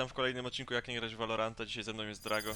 witam w kolejnym odcinku Jak nie grać w Valoranta. Dzisiaj ze mną jest Drago.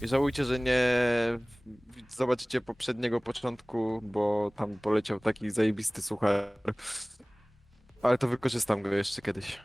I żałujcie, że nie zobaczycie poprzedniego początku, bo tam poleciał taki zajebisty suchar. Ale to wykorzystam go jeszcze kiedyś.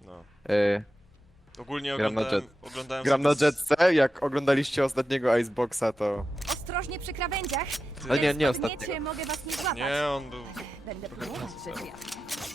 No. E, Ogólnie Gram na oglądałem, oglądałem gram na sobie z- jetce, jak oglądaliście ostatniego Iceboxa, to... Ostrożnie przy krawędziach. Ale nie, nie Spadniecie, ostatniego. mogę was nie złapać. Nie, on był... Będę.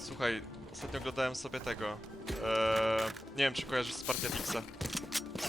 Słuchaj, ostatnio oglądałem sobie tego. Eee, nie wiem, czy kojarzysz Spartiatixa.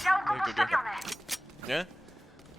Jak wybiega? Nie?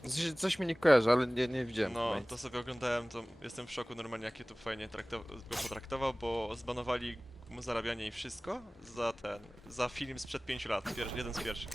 Coś, coś mi nie kojarzy, ale nie, nie widziałem. No, to sobie oglądałem, to jestem w szoku normalnie, jak YouTube fajnie go potraktował, bo zbanowali mu zarabianie i wszystko za ten, za film sprzed 5 lat, pier- jeden z pierwszych.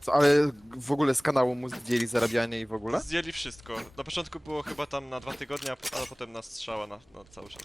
Co, ale w ogóle z kanału mu zdjęli zarabianie i w ogóle? Zdjęli wszystko. Na początku było chyba tam na dwa tygodnie, a, po, a potem na strzała na, na cały czas.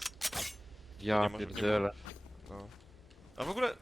Ja nie może- nie pierdzielę. No. A w ogóle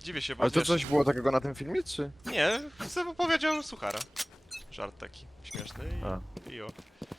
dziwię się, bo Ale to wiesz, coś było takiego na tym filmie, czy? Nie, sobie powiedział suchara. Żart taki śmieszny A. i, i o.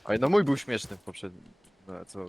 Ale no mój był śmieszny w poprzednim. No, co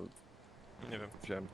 Nie wiem. wziąłem.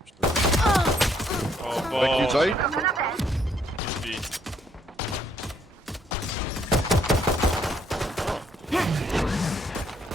O Taki bo. Joy? Drzwi.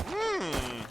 Hmm.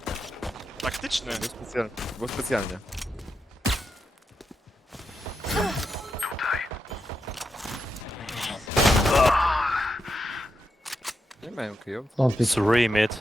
Taktyczny. Było specjalnie. Było specjalnie. Mają pick. Three mid.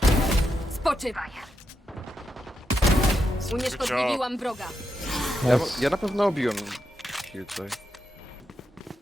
Spoczywaj. Unieszkodliwiłam wroga. Ja, Nice. ja na pewno obiłem Killjoy.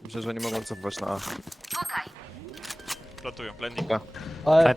Myślę, że nie mogą cofać na A. Platują, blending. I an I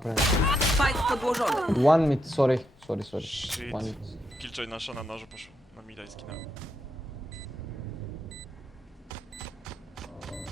plant. Spike podłożony. One mid, sorry. Sorry, sorry. Shit. One mid. Killjoy nasza na nożu poszło. Na mida i skinęło.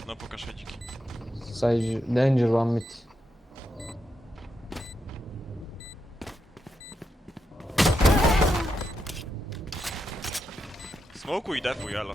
No pokaż hedziki. Sage, danger, one mid. Smoku i defuj, elo.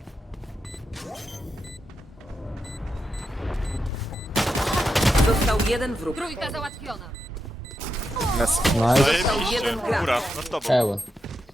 Został jeden wróg. Trójka załatwiona. Nice. Zajebiście, jeden gra. góra, nad tobą. Heaven.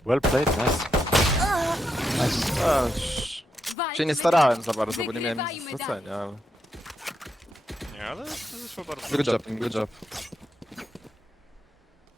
Well played, nice. Nice. A, sz- Walcz się nie starałem za bardzo, bo nie miałem nic do stracenia, ale... Nie, ale to wyszło bardzo Good job, good job.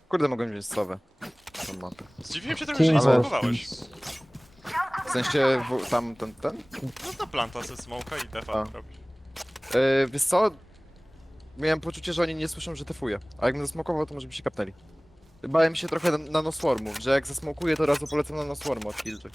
Kurde, mogłem wziąć. Tą mapę. Zdziwiłem się trochę, że nie was. zbudowałeś. W sensie, w, tam, ten, ten? No to planta ze smoka i defa A. robisz. Yy, wiesz co? Miałem poczucie, że oni nie słyszą, że tefuję. A jakbym zasmokował, to może by się kapnęli. Bałem się trochę na- nanoswarmów, że jak zasmokuję, to razu polecam nanoswarmu od Killjoy.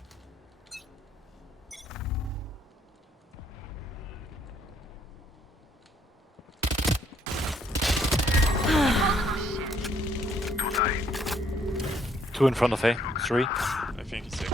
Two in front of A. Three. I think it's safe.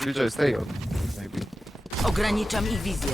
Killjoy, stay on. Maybe. Ograniczam ich wizję.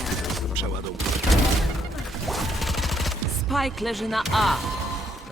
Spike leży na A.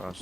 Masz.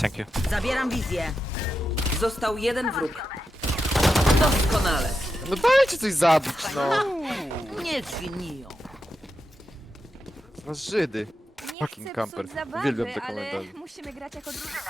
Thank you. Zabieram wizję. Został jeden wróg. Doskonale. No dajcie coś zabić, no! Nie zwiniją. Was Żydy. Fucking camper. Uwielbiam te ale komentarze. musimy grać jako drużyna.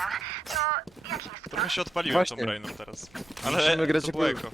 Trochę się odpaliłem Właśnie. tą brainą teraz. Ale Musimy grać to było jako- eko.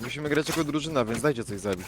Musimy grać jako drużyna, więc dajcie coś zabić.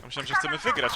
Ja Myślałem, że chcemy wygrać.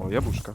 O, jabłuszka.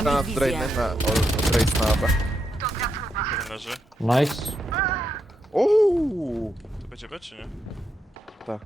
Ograniczam na ich wizję. na... O, na AB. Jeden leży. Nice. Uuu! To będzie B czy nie? Tak.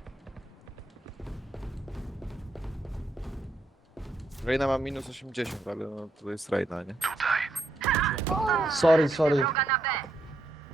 Reina ma minus 80, ale no to jest Reina, nie? Sorry, sorry.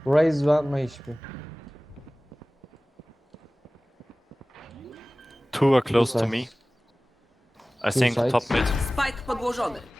Raise one HP. Two are close to me. I Two think sides. top mid. Spike podłożony.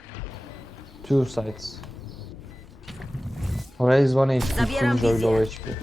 Two sides. Raise one HP. Zabieram Enjoy wizję. low HP.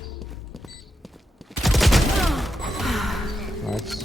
Nice.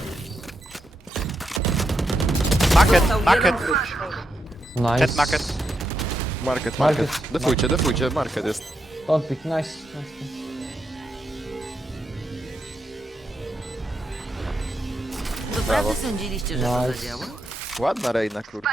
Market, Został market. jeden wróg. Nice. Head market. Market, Market. market. Defujcie, defujcie, market jest. Don't pick. Nice. nice. Doprawdy sądziliście, że to Nice. zadziała? Ładna Reina, kurde.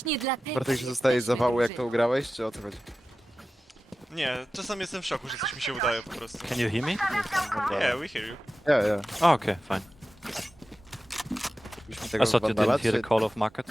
Właśnie dlatego. Bartek, że zostaje jesteśmy zawału jak to drużyną. ugrałeś, czy o co chodzi? Nie, czasem jestem w szoku, że coś mi się udaje po prostu. Can you hear me? Yeah, we hear you. Ja, ja. Oh, okay, fine. Kupisz mi I tego thought you didn't hear czy... the call of market.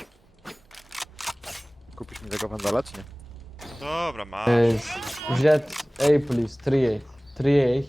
Kupisz mi tego Vandala, czy nie? Dobra, masz. Jet A, please. 3A. 3A.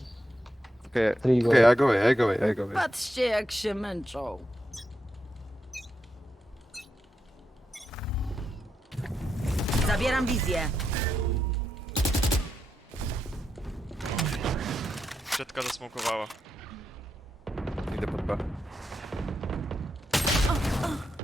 Okej, Three go. okej, I go away, I go away, I go away. Patrzcie, jak się męczą. Zabieram wizję. Czetka zasmokowała. Idę pod B.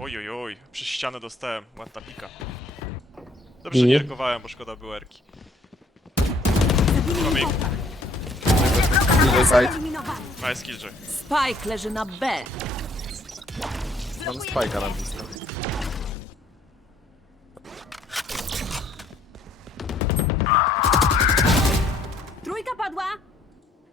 Oj, oj, oj. Przez ścianę dostałem. Ładna pika. Dobrze, że nie rykowałem, bo szkoda było erki. Komik. Idę side. Nice killjoy. Spike leży na B. Mam spajka na blisko.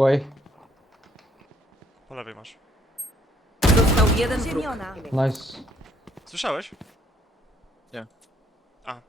A. Po lewej masz. Został jeden wróg. Ziemiona. Nice. Słyszałeś? Nie. A.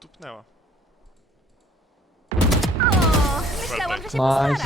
Tupnęła. O, myślałam, że się postara. Nice.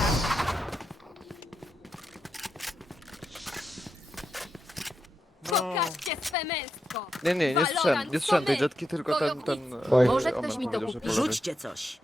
No. Pokażcie swe męstwo. Nie, nie, nie Valorant nie słyszałem tej to my. jetki, tylko ten, ten... E, Może Omen ktoś mi to powiedział, że kupi? po lewej. Rzućcie coś.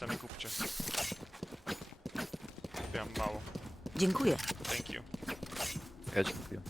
Tam i kupcie. Ja mam mało. Dziękuję. Thank you. Ja ci kupiłem.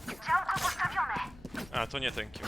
A, to nie thank you.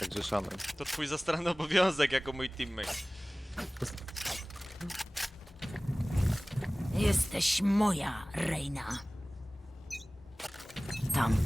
Także szanuj. To twój zastarany obowiązek jako mój teammate. Jesteś moja, Reina. Tam.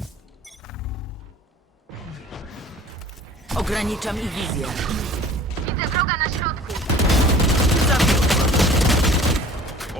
Ograniczam ich wizję.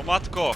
O matko!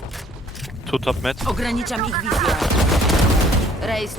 Two top mid. Ograniczam ich wizję. Rejs.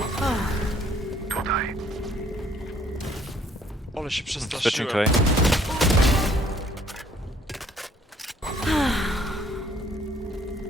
Ole się Switching przestraszyłem.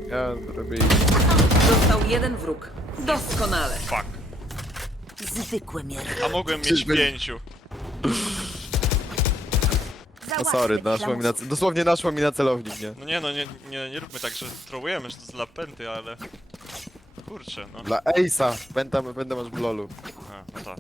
Ja robię... Został jeden wróg. Doskonale. Fuck. Zwykłe mier. A mogłem mieć pięciu. No sorry, naszło mi na, dosłownie naszło mi na celownik, nie? No nie no, nie, nie, nie róbmy tak, że trollujemy, że to jest dla pęty, ale... Kurczę, no. Dla Ace'a! Będę, będę masz w lolu. A, no tak.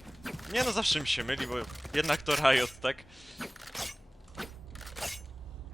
Nie no, zawsze mi się myli, bo jednak to Riot, tak?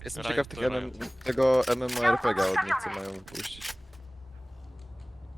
Jestem Riot ciekaw tych MM, tego MMORPG od nich, co mają wypuścić.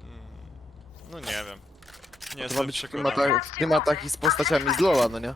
Mm, No nie wiem. Nie To ma jestem być w przekonany. w klimatach i z postaciami z Lola, no nie?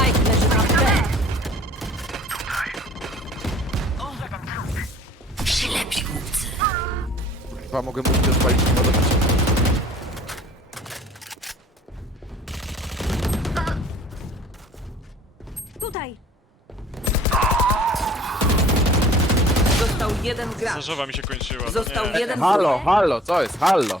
Zarzowa mi się kończyła. no Został nie. jeden Halo, halo, co jest? Halo!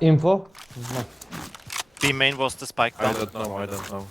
Info? No. B main was the spike I down. don't know, I don't know.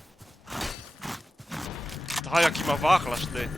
Ta, jaki ma wachlarz, ty.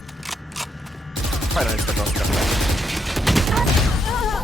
Fajna jest ta kostka.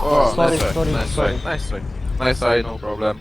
O, Sorry, nice try, sorry, nice sorry. try, nice try. Nice try, no problem.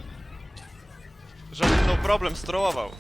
Żaden no problem, strołował.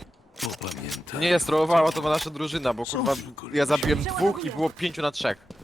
Nie jest trollowała to była nasza drużyna, bo kurwa ja zabiłem dwóch i było pięciu na trzech.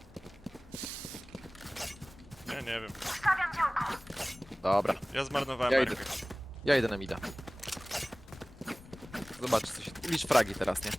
Nie, wiem. Dobra, Ja zmarnowałem Ja ja idę. ja idę na mida. Zobacz co się... Licz fragi teraz, nie?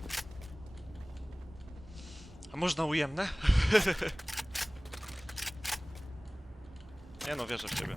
A można ujemne? nie no, wierzę w ciebie.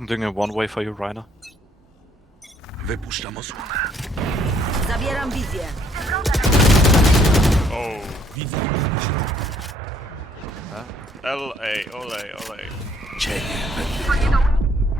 I'm doing a one way for you, Reiner. Wypuszczam osłonę. Zabieram wizję. O. LA, olej, olej.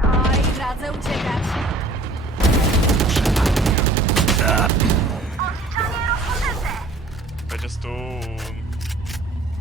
Oj, radzę uciekać. Będzie stun.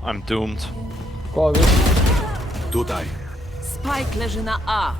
I'm doomed. Powiedz. Tutaj. Spike leży na A.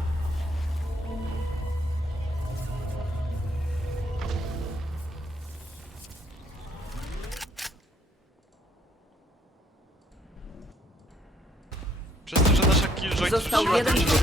Został jeden wróg.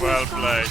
Well played.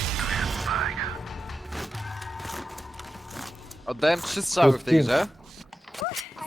Oddałem trzy strzały w tej grze.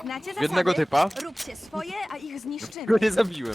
Znacie zasady? Jednego typa. Róbcie swoje, a ich zniszczymy. Go nie zabiłem.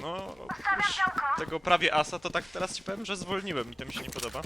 No, no już tego prawie asa, to tak teraz ci powiem, że zwolniłem i to mi się nie podoba.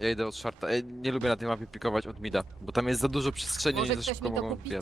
Ja idę od shorta. Ej, nie lubię na tej mapie pikować od mida, bo tam jest za dużo przestrzeni Może i za ktoś szybko mi to mogą kupić?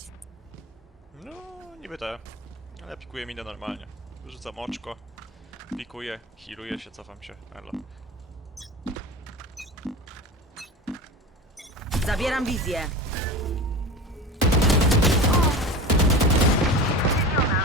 No, niby te. Ale pikuję minę normalnie. Rzucam oczko, pikuję, healuję się, cofam się. Elo. Zabieram wizję.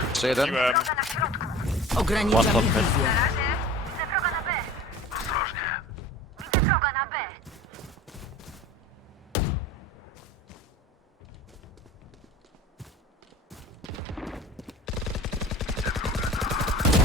Jeszcze jeden? Piłem. One Ograniczam top ich mid. wizję.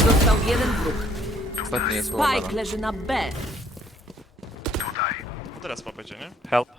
Został jeden wróg. Ostatni jest Spike leży na B. Teraz po będzie, nie? Help.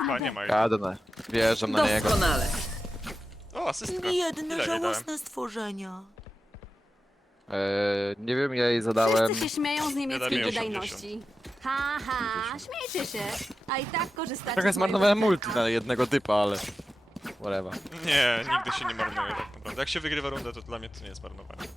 Chyba nie ma ich. Jadę Wjeżdżam na niego. Doskonale. O, asystka. Biedne, Ile jej dałem? żałosne stworzenia. Eee, nie wiem, ja jej zadałem... Wszyscy się śmieją z niemieckiej jej wydajności. Ha, ha, śmiejcie się. A i tak korzystacie Trochę z mojego zmarnowałem multi na jednego typa, ale... Whatever. Nie, nigdy się nie marnuje tak naprawdę. Jak się wygrywa rundę, to dla mnie to nie jest marnowanie.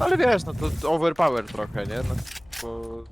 Ale wiesz, no to overpower trochę, nie? No, bo...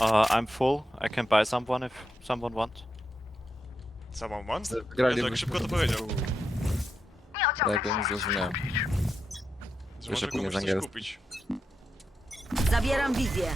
Uh, I'm full. I can buy someone if someone wants. Samą mam? Grali Jezu, jak szybko to powiedział. Tak, ja nie zrozumiałem. Że Jeszcze może komuś z coś kupić. Zabieram wizję.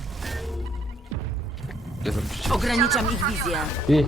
Ograniczam ich wizję. I.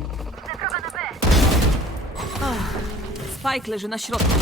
Spike leży na środku.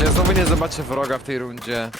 Czy ja znowu nie zobaczę wroga w tej rundzie?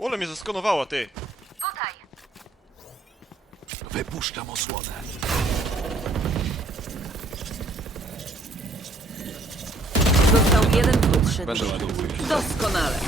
Ole mnie zaskonowała, ty! Wypuszczam osłonę. Został jeden wróg. Będę. Doskonale.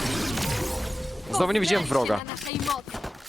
Znowu nie widziałem wroga. No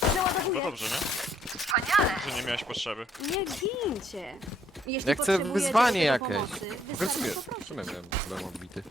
Przeładowuję. dobrze, nie? Że nie miałeś potrzeby. Nie gincie. Jeśli Ja chcę potrzebujecie wyzwanie jakieś. Pomocy, wystarczy sobie, poprosić. w sumie miałem problem odbity.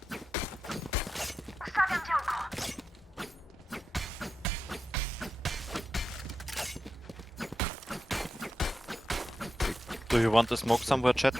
Do you want to smoke somewhere, chat?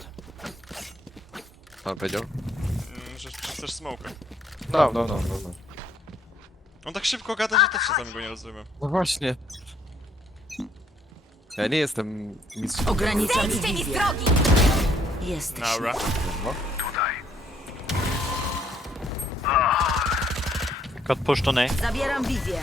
Pan powiedział? Mm, że, że chcesz smoka. No, no, no, no. no. On tak szybko gada, że też czasami go nie rozumiem. No właśnie. Ja nie jestem mistrzem. Ograniczam Zejdźcie mi z wizję. drogi! Jesteś. Naura. No. Got pushed on A. Zabieram wizję.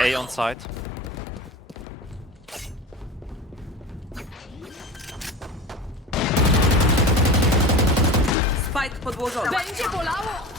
A on side. Spike podłożony. Będzie bolało!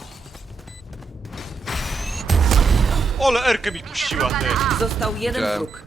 Ole, Erkę mi puściła, ty! Został jeden Widziałem. wróg.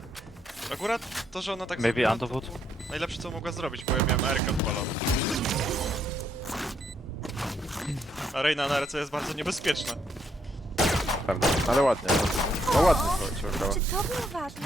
Akurat to, że ona tak Maybe zrobiła, Underwood. najlepsze co mogła zrobić, bo ja miałem Erkę odpaloną. A Reina na RC jest bardzo niebezpieczna. Prawda. Ale ładnie. No, no ładny się ograła. Czy to było ważne?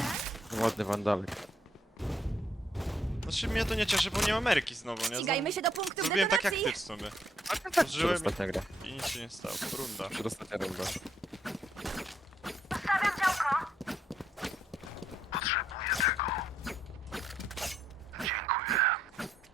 Ładny wandalek. Znaczy mnie to nie cieszy, bo nie mam Ameryki znowu, nie? Ścigajmy się do punktu Zrobiłem tak jak detonacji. ty w sumie. Tak, Żyłem Przedostatnia gra. i nic się nie stało. Runda. Przedostatnia runda.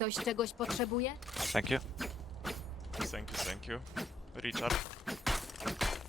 Ktoś czegoś potrzebuje? Thank you. Thank you, thank you. Richard.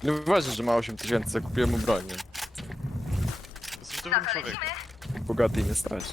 Nie uważasz, że ma 8000, kupiłem mu broń, nie? Jesteś dobrym człowiekiem. Bogaty nie stać.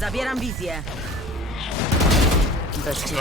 Zabieram wizję.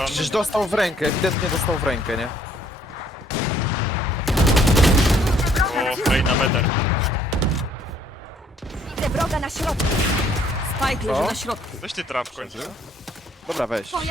Przecież dostał w rękę, ewidentnie dostał w rękę, nie? o Reina Meter. Widzę wroga na środku. Spike leży Co? na środku. Weź ty traf w końcu. Dobra, weź. Tam.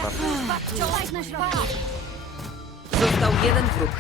Został jeden wróg.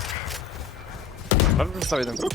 Prawda został jeden wróg.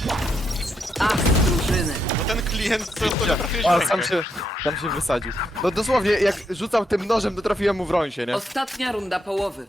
Ach, z drużyny. No ten klient, co to nie trafiłeś w A, rękę. sam się, sam się wysadził. No dosłownie, jak rzucał tym nożem, to trafiłem mu w rąsie, nie? Ostatnia runda połowy.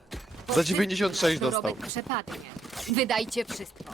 Za 96 dostał. Dorobek przepadnie. Wydajcie wszystko.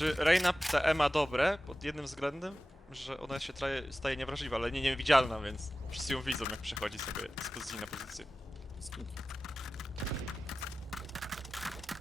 Czy Reina TE ma dobre pod jednym względem, że ona się traje, staje niewrażliwa, ale nie niewidzialna, więc wszyscy ją widzą jak przechodzi sobie z pozycji na pozycję.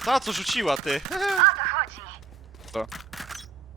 Ta co rzuciła ty! To.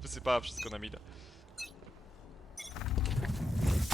Wysypała wszystko na mida.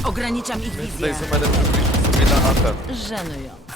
Ograniczam ich Tutaj wizję. z mówiliśmy sobie na AT. Żenujące.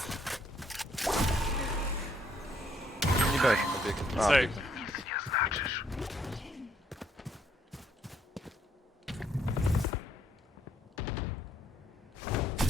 Nie weź pobiegł. A, Save.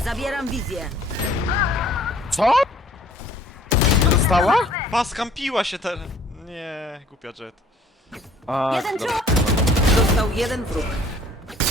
Zabieram wizję. Co? Dostała? Pa, skampiła się te... Nie, głupia Jet. A, Jeden dobra. Został jeden wróg.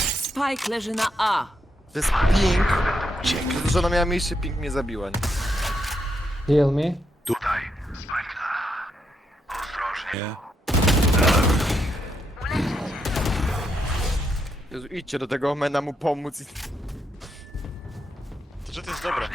Spike leży na A. To jest ping. To, że ona miała mniejszy ping mnie zabiła, nie? Heal me. Tutaj. Ostrożnie. Jezu, idźcie do tego Omena mu pomóc i... To Jet jest dobra.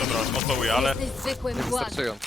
Dobra, odwołuję, ale Jesteś zwykłym władzą. Wystarczająco.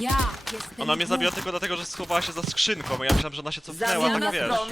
Ja jestem ona mnie zabiła tylko dlatego, że schowała się za skrzynką. Ja myślałem, że ona się cofnęła, Zamiana tak wiesz. stron.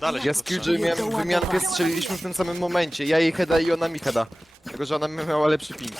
Dalej Ja z toczyła. Killjoy miałem wymiankę, strzeliliśmy w tym samym momencie. Ja jej heada i ona mi heada. Tylko, że ona miała lepszy ping.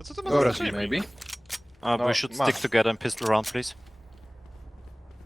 A Co to ma Dobra, za znaczenie? maybe. Uh, No, we should stick together and pistol round, please.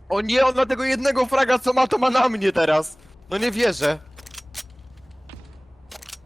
O nie, on ma tego jednego fraga, co ma, to ma na mnie teraz. No nie wierzę.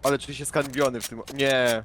Ale czuję się skanbiony w tym... Nie.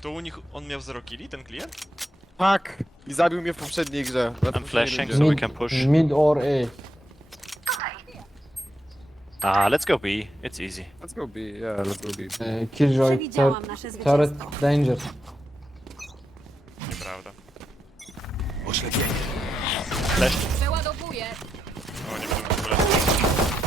To u nich on miał 0 killi, ten klient? Tak. I zabił mnie w poprzedniej grze. Na I'm poprzedniej flashing, rundzie. so we can push. mid or A. Ah, let's go B. It's easy. Let's go B, yeah, let's go B. Uh, Killjoy, Przewidziałam nasze turret, zwycięstwo. danger. Nieprawda. Oślepienie. Przeładowuję. O, nie będę ogóle.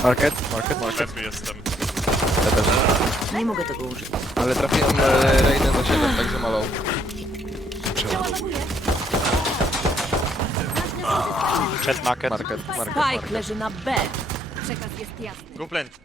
Market, market, market. Jestem. Ja też. Nie mogę tego użyć. Ale trafiłem e, Rainę za 7, także malą. Przeładowuję. Chat market. Market, market, Spike market. leży na B. Przekaz jest jasny. Go plant.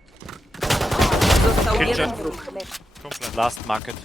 Został jeden wróg. Last market.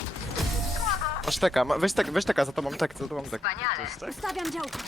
Masz teka, ma, weź tek, weź teka, za to mam tek, za to mam tek. To jest tak? Ustawiam działko.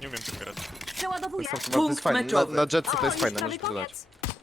Nie umiem tym grać. Przeładowuję. To, to jest fajne, na, meczowy. na jetce to jest O, fajne, możesz dodać.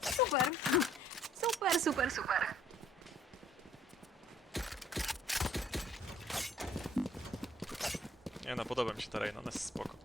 Super. Super, super, super. Nie no, podoba mi się ta Reina, ona jest spoko.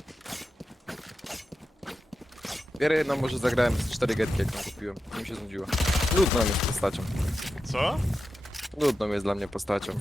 Bierę jedną, może zagrałem z 4 getki, jak ją kupiłem. Mi się znudziło. Nudną jest postacią. Co? Nudną jest dla mnie postacią.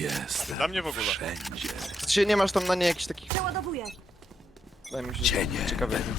Jestem. Dla mnie w ogóle. Wszędzie. Czy nie masz tam na niej jakichś takich... Przeładowuję. Wydaje mi się, Cienie. ciekawe jak to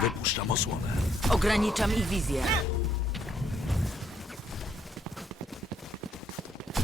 Wypuszczam osłonę. Ograniczam ich wizję.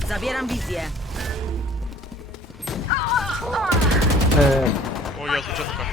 Zabieram wizję. Uh, O Jezu, Jetka.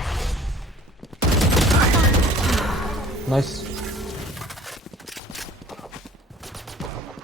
nice.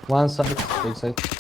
One side, big side.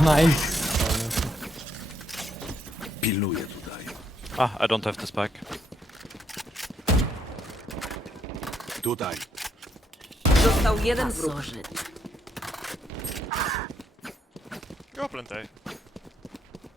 Nice. Pilnuję tutaj. Ah, I don't have the spike. Tutaj. Został jeden wróg. Go plant, ej.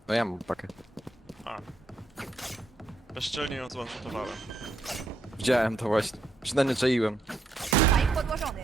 No ja mam pakę. A. Bezczelnie ją zone-shotowałem. Widziałem to właśnie. Nie czaiłem. Spike podłożony.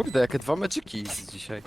Kurde, jakie dwa mecziki z dzisiaj.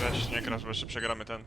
Weź, nie grasz, bo jeszcze przegramy ten.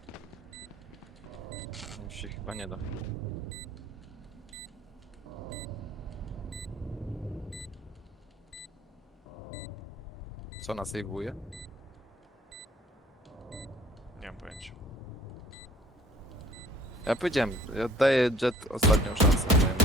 Już się chyba nie da. Co ona sejwuje? Nie mam pojęcia. Ja powiedziałem, ja daję Jet ostatnią szansę na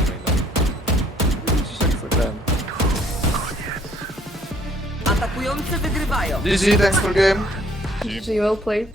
wygrywają. GG, thanks for game. GG, well played.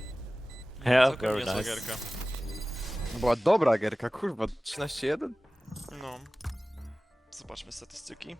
Yeah, Całkiem very niezła nice. gierka. Była dobra gierka, kurwa, 13-1? No. Zobaczmy statystyki.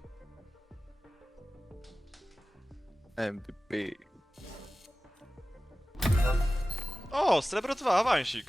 MVP. O, Srebro 2, awansik.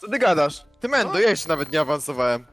Co ty gadasz? Ty Mendo, No. ja jeszcze nawet nie awansowałem.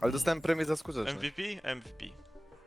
Ale dostałem premię za skuteczność. MVP? MVP.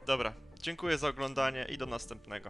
Dobra, dziękuję za oglądanie i do następnego.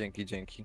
Dzięki, dzięki.